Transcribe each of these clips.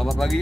Selamat pagi,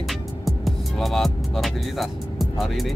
selamat beraktivitas. Hari ini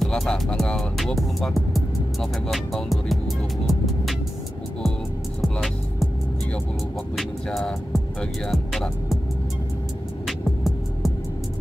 Selasa tanggal 24 November tahun 2020 pukul 11.30 waktu Indonesia bagian Barat.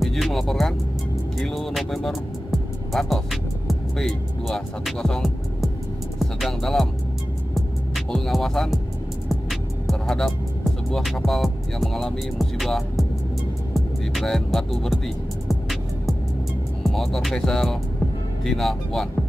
Izin melaporkan Kilo November Ratos P210 sedang dalam pengawasan terhadap sebuah kapal yang mengalami musibah perairan Batu Berti motor vessel Tina One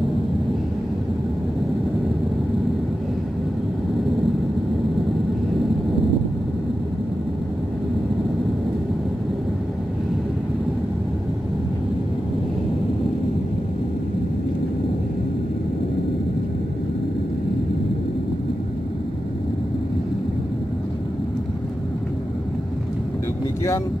demikian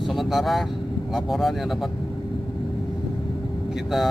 sementara laporan yang dapat kita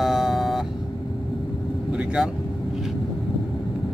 berikan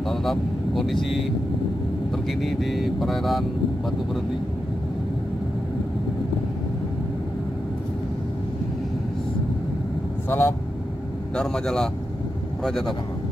terhadap kondisi terkini di perairan Batu Berhenti. Salam Dharma Jala Prajatama.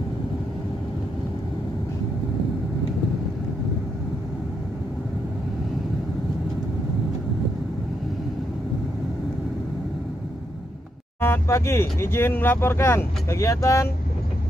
Selamat pagi, izin melaporkan kegiatan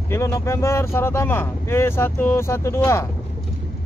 Kilo November Saratama P112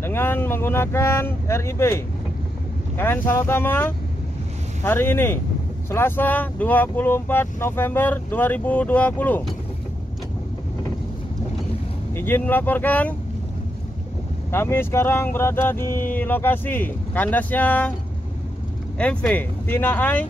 dengan menggunakan RIB KN Saratama hari ini Selasa 24 November 2020 Izin melaporkan kami sekarang berada di lokasi kandasnya MV Tina Ai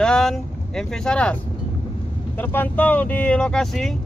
dan MV Saras terpantau di lokasi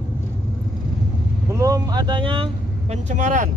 belum adanya pencemaran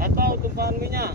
atau tumpahan minyak.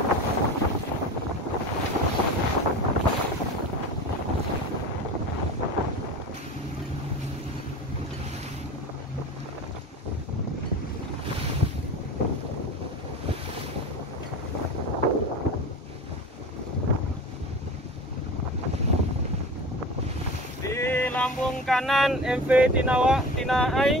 Di lambung kanan MV Tinawa Tina Ai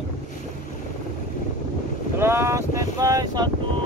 telah standby satu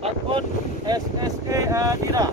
takut SSE Adira.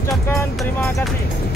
Ucapkan terima kasih.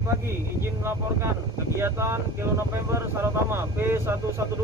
Pagi, izin melaporkan kegiatan Kilo November Saratama P112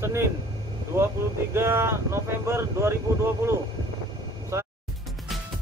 Senin 23 November 2020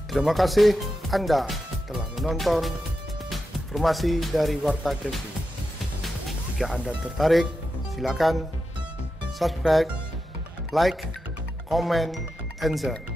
Terima kasih Anda telah menonton informasi dari Warta Kripti. Jika Anda tertarik, silakan subscribe, like, comment, and share.